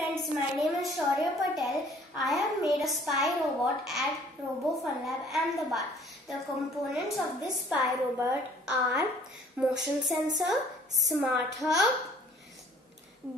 friends, my name is Shaurya Patel. I have made a spy robot at RoboFunLab Ahmedabad. The components of this spy robot are motion sensor, smart hub,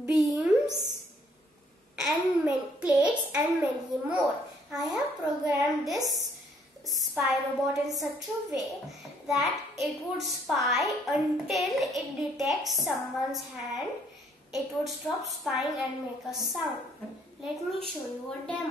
beams and plates and many more. I have programmed this spy robot in such a way that it would spy until it detects someone's hand it would stop spying and make a sound. Let me show you a demo.